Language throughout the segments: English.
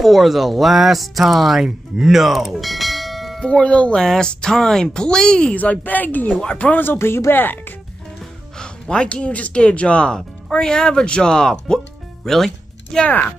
For the last time, no. For the last time, please, I'm begging you. I promise I'll pay you back. Why can't you just get a job? I already have a job. What? Really? Yeah.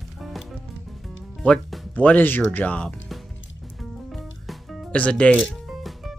What? What is your job? Is a day.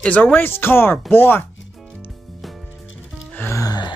Is a race car, boy.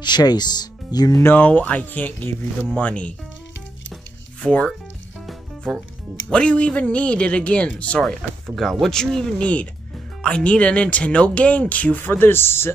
Chase, you know I can't give you the money. For. For. What do you even need it again? Sorry, I forgot. What do you even need? I need a Nintendo GameCube for this.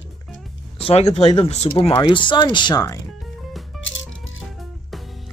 So I can play the Super Mario Sunshine.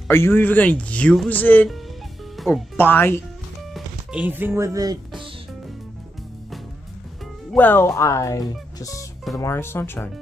Are you even gonna use it? Or buy anything with it? Well, I. Just for the Mario Sunshine.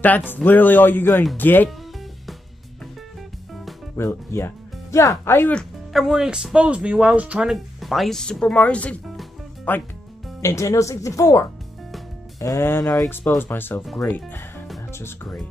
That's literally all you're gonna get? Well, yeah. Yeah, I even. Everyone exposed me while I was trying to buy Super Mario 6. Like, Nintendo 64. And I exposed myself. Great. That's just great.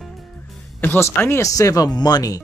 And plus, I need to save up money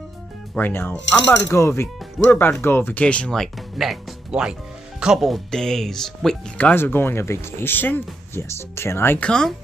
right now. I'm about to go. We're about to go on vacation like next, like, couple days. Wait, you guys are going on vacation? Yes. Can I come?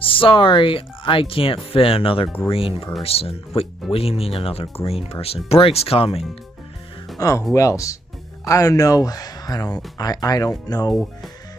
Sorry, I can't fit another green person. Wait, what do you mean another green person? Break's coming. Oh, who else? I don't know. I don't. I. I don't know.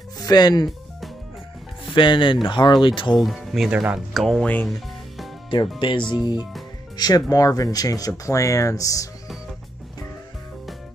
Finn. Finn and Harley told me they're not going. They're busy. Chip Marvin changed their plans.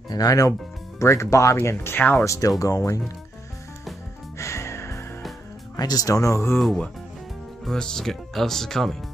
And I know Brick, Bobby, and Cal are still going. I just don't know who. Who else is, else is coming?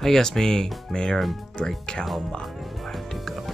I guess me, Maynard, and Brick, Cal, will have to go.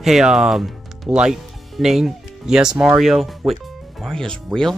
Hey, um, Lightning. Yes, Mario. Wait, Mario's real?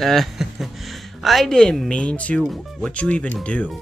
Uh, I didn't mean to. What you even do?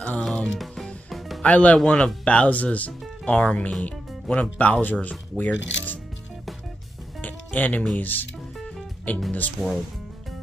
Um, I let one of Bowser's army, one of Bowser's weird enemies in this world.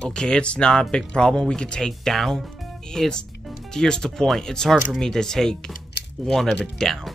Okay, it's not a big problem we could take down. It's here's the point. It's hard for me to take one of it down.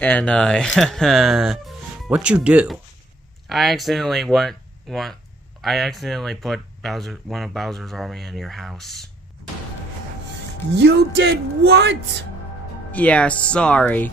And uh what you do? I accidentally went went I accidentally put Bowser one of Bowser's army in your house. You did what? Yeah, sorry.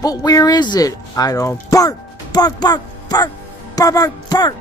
But where is it? I don't bark bark bark bark bark bark bark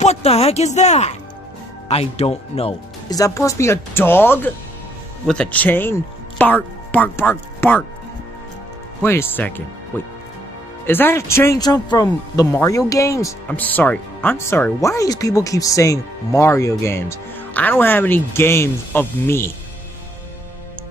What the heck is that? I don't know. Is that supposed to be a dog? With a chain? Bark, bark, bark, bark. Wait a second. Wait. Is that a chain chomp from the Mario games? I'm sorry. I'm sorry. Why do these people keep saying Mario games? I don't have any games of me.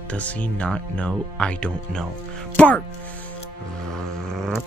Does he not know? I don't know. Bark!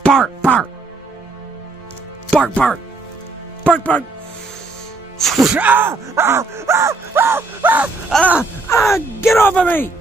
Bark, bark! Bark, bark! Bark, bark! ah, ah, ah, ah, ah, ah, get off of me!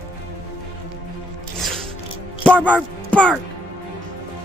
Bark, bark, bark!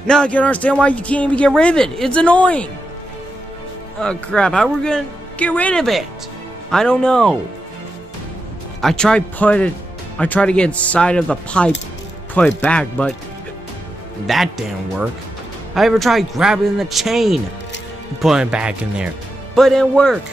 Now I can understand why you can't even get rid of it. It's annoying. Oh crap! How are we gonna get rid of it? I don't know. I tried put it. I tried to get inside of the pipe, put it back, but that didn't work. I ever tried grabbing the chain, putting it back in there, but it didn't.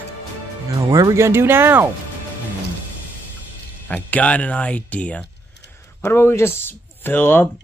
Now, what are we gonna do now? Hmm. I got an idea. What about we just fill up,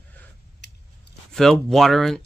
fill water in,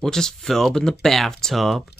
we'll just fill up in the bathtub,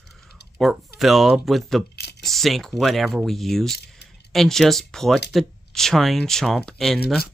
or fill up with the sink, whatever we use, and just put the chain chomp in the,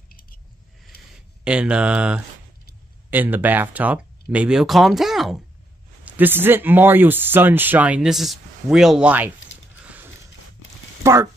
in uh, in the bathtub. Maybe it'll calm down. This isn't Mario Sunshine. This is real life. Bark.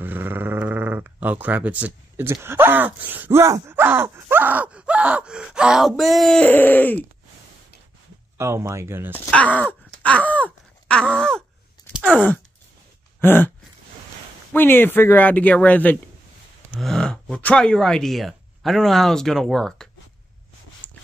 Oh crap! It's a it's a ah ah ah ah, ah help me! Oh my goodness! Ah ah ah! Huh. We need to figure out to get rid of the. Uh, well, try your idea. I don't know how it's gonna work.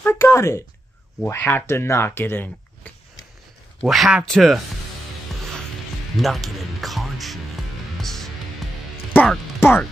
I got it. We'll have to knock it in. We'll have to knock it in conscience. Bark, bark.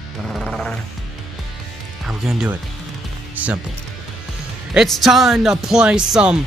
How are we gonna do it? Simple. It's time to play some.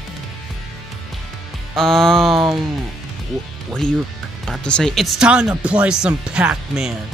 Um, wh- what are you about to say? It's time to play some Pac-Man.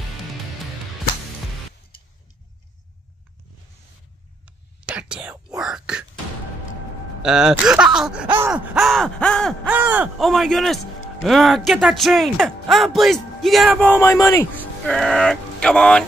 Uh, ah, ah, ah, ah, ah, oh my goodness! Uh, get that chain! Uh, please, you can have all my money! Uh, come on!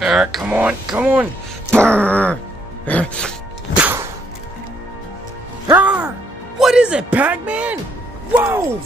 Uh, come on, come on! Uh, uh, what is it, Pac-Man? Whoa!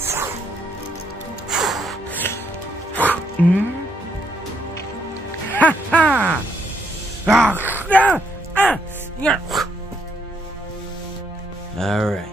Hmm? Ha ha! All right.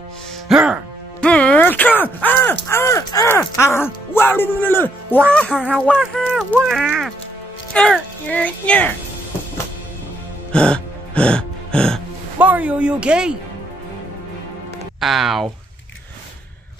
Mario, you okay? Ow.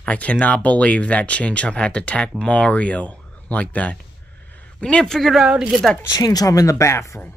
I cannot believe that Chain Chomp had to attack Mario like that. We need to figure out how to get that Chain Chomp in the bathroom.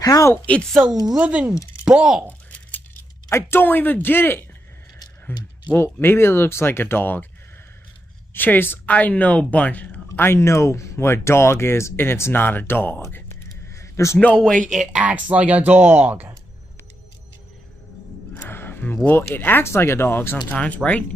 How? It's a living ball. I don't even get it. Well, maybe it looks like a dog. Chase, I know bunch I know what a dog is and it's not a dog. There's no way it acts like a dog. Well, it acts like a dog sometimes, right?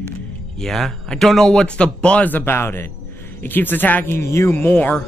Yeah, I don't know what's the buzz about it. It keeps attacking you more.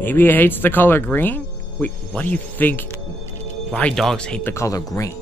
Maybe it hates the color green? Wait, what do you think? Why dogs hate the color green?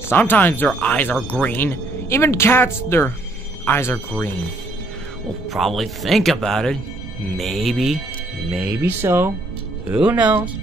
Sometimes their eyes are green. Even cats, their eyes are green. Well, probably think about it. Maybe. Maybe so. Who knows?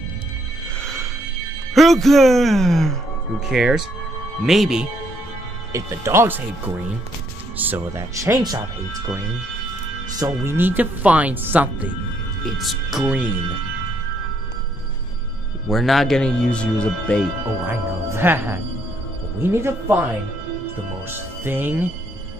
Who cares? Who cares? Maybe if the dogs hate green, so that Chain Chomp hates green. So we need to find something. It's green. We're not gonna use you as a bait. Oh, I know that. But we need to find the most thing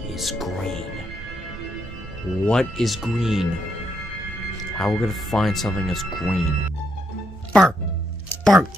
is green. What is green? How are we gonna find something that's green? Bark! Bark!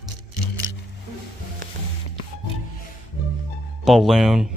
Balloon.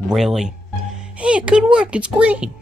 Really? Hey, it could work. It's green.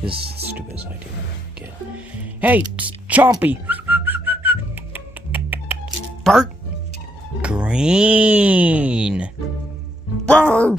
This is the stupidest idea I get. Hey, Chompy! Bart! Green! Brr!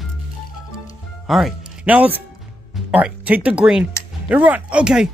Alright, now let's. Alright, take the green and run. Okay.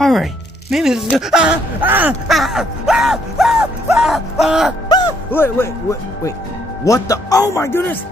Alright. Maybe this is. Ah, ah, ah, ah, ah, ah, ah, ah. Wait, wait, wait, wait. What the? Oh my goodness!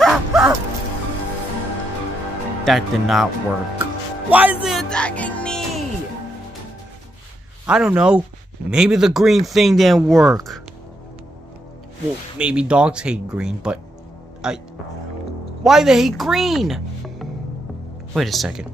Ah, ah. That did not work. Why is it attacking me? I don't know. Maybe the green thing didn't work. Well, maybe dogs hate green, but I. Why they hate green? Wait a second.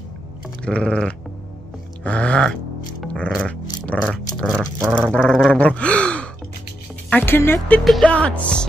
I connected the dots.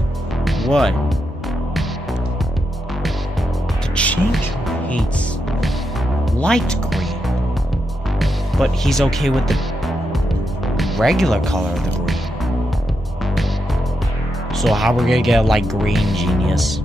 What? Hates light green, but he's okay with the regular color of the green. So how we gonna get like green genius?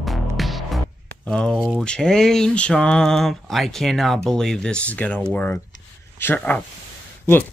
Oh, Chain Chomp! I cannot believe this is gonna work. Shut up. Look.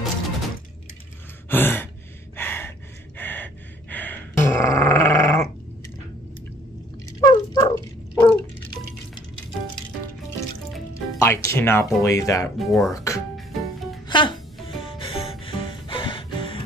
I cannot believe that work. Huh.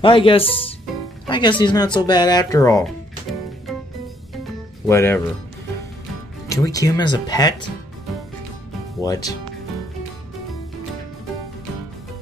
I guess I guess he's not so bad after all. Whatever. Can we keep him as a pet? What?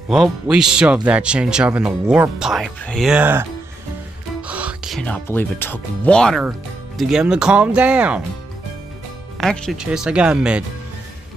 Well, we shoved that chain chomp in the warp pipe. Yeah. I cannot believe it took water to get him to calm down. Actually, Chase, I gotta admit,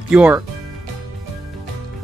you're.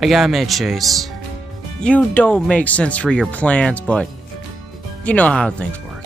I gotta admit, Chase, You don't make sense for your plans, but you know how things work.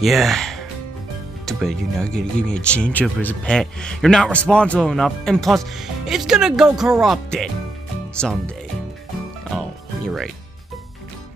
Yeah. Too bad you're not gonna give me a chain chomp as a pet. You're not responsible enough, and plus, it's gonna go corrupted someday. Oh, you're right.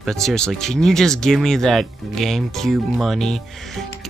But seriously, can you just give me that GameCube money?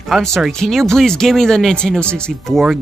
I'm sorry, can you please give me the Nintendo 64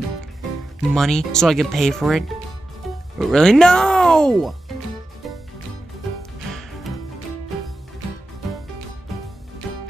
money so I can pay for it? Really, no!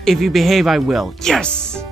If you behave, I will. Yes!